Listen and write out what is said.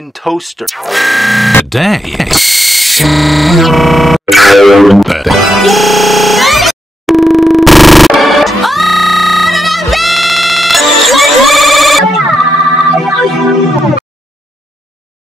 oven toaster. Today.